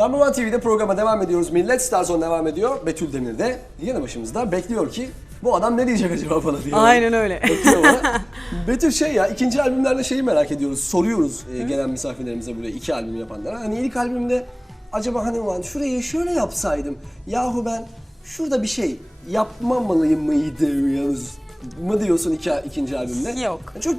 Number One TV'de programa devam ediyoruz. Millet Star Zone devam ediyor. Betül Demir de yanı başımızda bekliyor ki bu adam ne diyecek acaba bana diye. Aynen öyle. Bakıyor bana. Betül şey ya ikinci albümlerde şeyi merak ediyoruz. Soruyoruz e, gelen misafirlerimize buraya iki albüm yapanlara. Hani ilk albümde acaba hani ulan şurayı şöyle yapsaydım. Yahu ben şurada bir şey yapmamalıyım mıydı yalnız mı diyorsun iki, ikinci albümde? Yok. Çok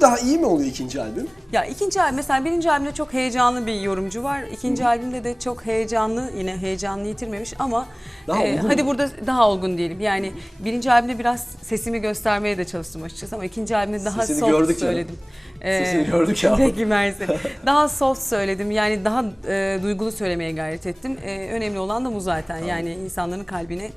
daha iyi mi oluyor ikinci albüm? Ya ikinci albüm mesela birinci albümde çok heyecanlı bir yorumcu var. İkinci albümde de çok heyecanlı yine heyecanını yitirmemiş ama Daha e, hadi mu? burada daha olgun diyelim. Yani birinci albümde biraz sesimi göstermeye de çalıştım açıkçası ama ikinci albümde daha Sesini soft gördük ya. söyledim. E, Sesini gördük ya. Peki. Daha soft söyledim. Yani daha e, duygulu söylemeye gayret ettim. E, önemli olan da bu zaten. Yani insanların kalbine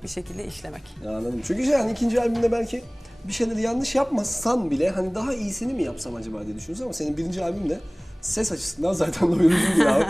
bir şekilde işlemek. Ya anladım. Çünkü hani ikinci albümde belki bir şeyleri yanlış yapmasan bile hani daha iyisini mi yapsam acaba diye düşünüyorsun ama senin birinci albümde ses açısından zaten doyurucuydu ya.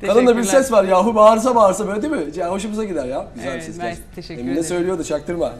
Kadında bir ses var yahu bağırsa bağırsa böyle değil mi? Ya hoşumuza gider ya. Güzel Evet, bir ses Mersi, gerçekten. teşekkür Demin de ederim. söylüyordu çaktırma.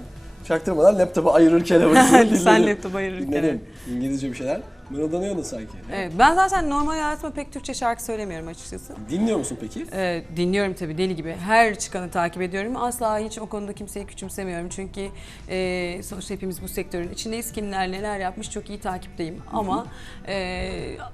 Çaktırmadan laptopu ayırırken. Sen laptopu ayırırken, Dinledim. İngilizce bir şeyler. Mırıldanıyordun sanki. Evet, ben zaten normal hayatımda pek Türkçe şarkı söylemiyorum açıkçası. Dinliyor musun peki? Ee, dinliyorum tabii deli gibi. Her çıkanı takip ediyorum. Asla hiç o konuda kimseyi küçümsemiyorum. Çünkü e, sonuçta hepimiz bu sektörün içindeyiz. Kimler neler yapmış çok iyi takipteyim. Ama e,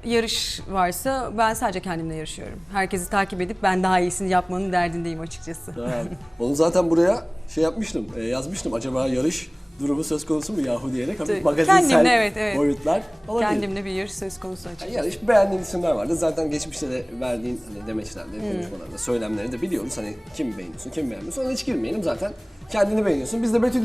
yarış varsa ben sadece kendimle yarışıyorum. Herkesi takip edip ben daha iyisini yapmanın derdindeyim açıkçası. Ha, Onu zaten buraya şey yapmıştım, e, yazmıştım. Acaba yarış durumu söz konusu mu yahu diyerek hafif magazinsel kendimle, evet, evet. boyutlar olabilir. Kendimle bir yarış söz konusu açıkçası. yarış beğendiğin isimler vardı. Zaten geçmişte de verdiğin hani demeçlerde, Hmm. konuşmalarda, söylemleri de biliyoruz. Hani kim beğeniyorsun, kim beğenmiyorsun. Ona hiç girmeyelim zaten. Kendini beğeniyorsun. Biz de Betül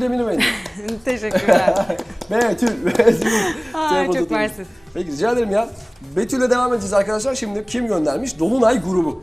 Demir'i beğeniyoruz. Teşekkürler. Betül, Betül. Ay, Telefon çok tutulmuş. mersi. Peki rica ederim ya. Betül'le devam edeceğiz arkadaşlar. Şimdi kim göndermiş? Dolunay grubu.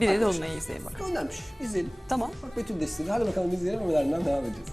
Bir de Dolunay'ı izleyin bak. Göndermiş. İzleyelim. Tamam. Bak Betül de istedi. Hadi bakalım izleyelim. Ömelerinden devam edeceğiz.